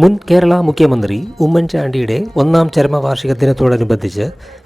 മുൻ കേരള മുഖ്യമന്ത്രി ഉമ്മൻചാണ്ടിയുടെ ഒന്നാം ചരമവാർഷിക ദിനത്തോടനുബന്ധിച്ച്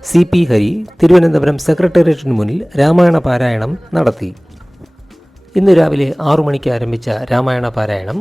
സി പി ഹരി തിരുവനന്തപുരം സെക്രട്ടേറിയറ്റിന് മുന്നിൽ രാമായണ പാരായണം നടത്തി. ഇന്ന് രാവിലെ ആറു മണിക്ക് ആരംഭിച്ച രാമായണ പാരായണം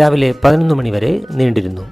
രാവിലെ പതിനൊന്ന് മണിവരെ നീണ്ടിരുന്നു.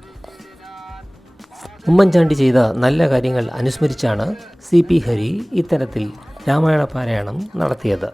ഉമ്മൻചാണ്ടി ചെയ്ത നല്ല കാര്യങ്ങൾ അനുസ്മരിച്ചാണ് സി പി ഹരി ഇത്തരത്തിൽ രാമായണ പാരായണം നടത്തിയത്.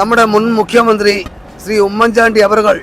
നമ്മുടെ മുൻ മുഖ്യമന്ത്രി ശ്രീ ഉമ്മൻചാണ്ടി അവറുകൾ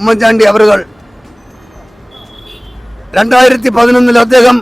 ഉമ്മൻചാണ്ടി അവറുകൾ രണ്ടായിരത്തി പതിനൊന്നിൽ അദ്ദേഹം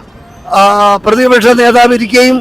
പ്രതിപക്ഷ നേതാവിരിക്കുകയും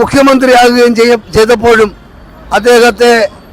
മുഖ്യമന്ത്രിയാകുകയും ചെയ്യ ചെയ്തപ്പോഴും അദ്ദേഹത്തെ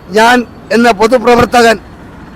ഞാൻ എന്ന പൊതുപ്രവർത്തകൻ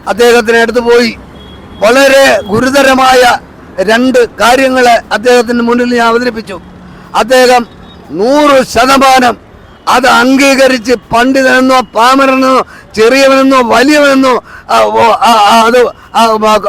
അദ്ദേഹത്തിന് അടുത്ത് പോയി വളരെ ഗുരുതരമായ രണ്ട് കാര്യങ്ങൾ അദ്ദേഹത്തിന് മുന്നിൽ ഞാൻ അവതരിപ്പിച്ചു. അദ്ദേഹം നൂറ് ശതമാനം അത് അംഗീകരിച്ച് പണ്ഡിതനെന്നോ പാമരനെന്നോ ചെറിയവനെന്നോ വലിയവനെന്നോ അത്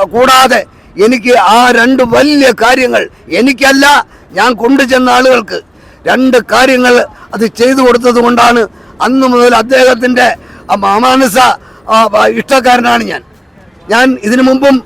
കൂടാതെ എനിക്ക് ആ രണ്ട് വലിയ കാര്യങ്ങൾ എനിക്കല്ല ഞാൻ കൊണ്ടുചെന്ന ആളുകൾക്ക് രണ്ട് കാര്യങ്ങൾ അത് ചെയ്തു കൊടുത്തത് കൊണ്ടാണ് അന്ന് മുതൽ അദ്ദേഹത്തിന്റെ മാമാനസ ഇഷ്ടക്കാരനാണ് ഞാൻ. ഞാൻ ഇതിനു മുമ്പും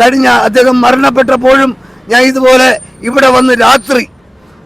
കഴിഞ്ഞ അദ്ദേഹം മരണപ്പെട്ടപ്പോഴും ഞാൻ ഇതുപോലെ ഇവിടെ വന്ന് രാത്രി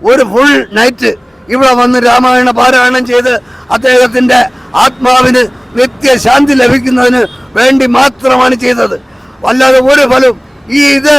ഒരു ഫുൾ നൈറ്റ് ഇവിടെ വന്ന് രാമായണ പാരായണം ചെയ്ത് അദ്ദേഹത്തിന്റെ ആത്മാവിന് നിത്യശാന്തി ലഭിക്കുന്നതിന് വേണ്ടി മാത്രമാണ് ചെയ്തത്. വല്ലാതെ ഒരു ഫലവും ഈ ഇത്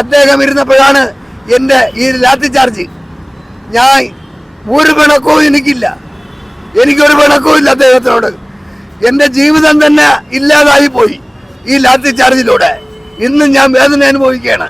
അദ്ദേഹം ഇരുന്നപ്പോഴാണ് എന്റെ ഈ ലാത്തി ചാർജ്. ഞാൻ ഒരു പിണക്കവും എനിക്കില്ല. എനിക്കൊരു പിണക്കവും ഇല്ല അദ്ദേഹത്തിനോട്. എന്റെ ജീവിതം തന്നെ ഇല്ലാതായി പോയി ഈ ലാത്തി ചാർജിലൂടെ. ഇന്നും ഞാൻ വേദന അനുഭവിക്കുകയാണ്.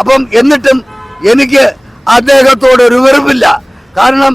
അപ്പം എന്നിട്ടും എനിക്ക് അദ്ദേഹത്തോട് ഒരു വെറുപ്പില്ല. കാരണം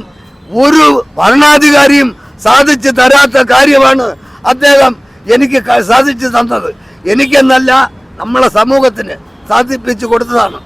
ഒരു ഭരണാധികാരിയും സാധിച്ചു തരാത്ത കാര്യമാണ് അദ്ദേഹം എനിക്ക് സാധിച്ചു തന്നത്. എനിക്കെന്നല്ല നമ്മളെ സമൂഹത്തിന് സാധിപ്പിച്ചു കൊടുത്തതാണ്.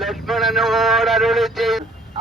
ലക്ഷ്മണനോട് അരുളി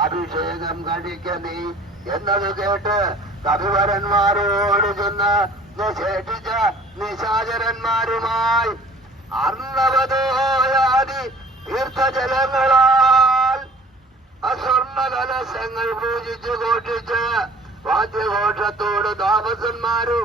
അഭിഷേകം കേട്ട് കവിവരന്മാരോട് ചെന്ന് നിഷേധിച്ച നിശാചരന്മാരുമായി അർണവതോയാതി തീർത്ഥജലങ്ങളാൽ വാദ്യഘോഷത്തോട് താമസന്മാരും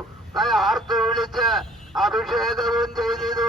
ആർത്ത് വിളിച്ച് അഭിഷേകവും ചെയ്തു.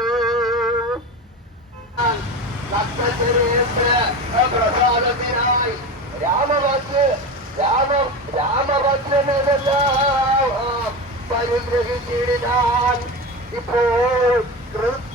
പ്രസാദത്തിനായി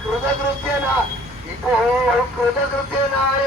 കൃതകൃത്യന ഇപ്പോൾ കൃതകൃത്യനായ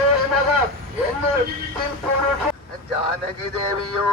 എന്ന് ജാനകി ദേവിയോ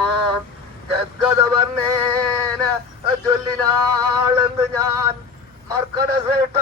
ഗദ്ഗതവർണേന ചൊല്ലിനാളെന്ന് ഞാൻ? മർക്കട സേട്ട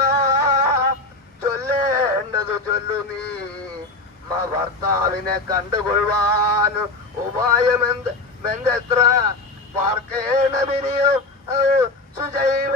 ചൊല്ലേണ്ടത് ചൊല്ലു നീ. ഭർത്താവിനെ കണ്ടുകൊള്ളുവാൻ ഉപായമെന്ത്? എന്തെത്ര പാർക്കേണമിനിയും സുജൈവ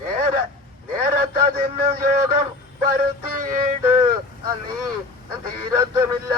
നേരെ നേരത്തതിന് യോഗം വരുത്തിയിട്. ആ നീ ധീരത്വമില്ല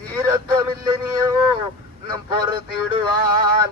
ധീരത്വമില്ലനിയോ ഒന്നും പൊറുത്തിടുവാൻ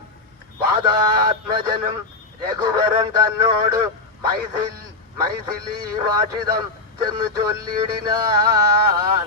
വാദാത്മജനും രഘുവരൻ തന്നോട് മൈസിൽ മൈസിലി ഭാഷിതം ചെന്ന് ചൊല്ലിടിനാൻ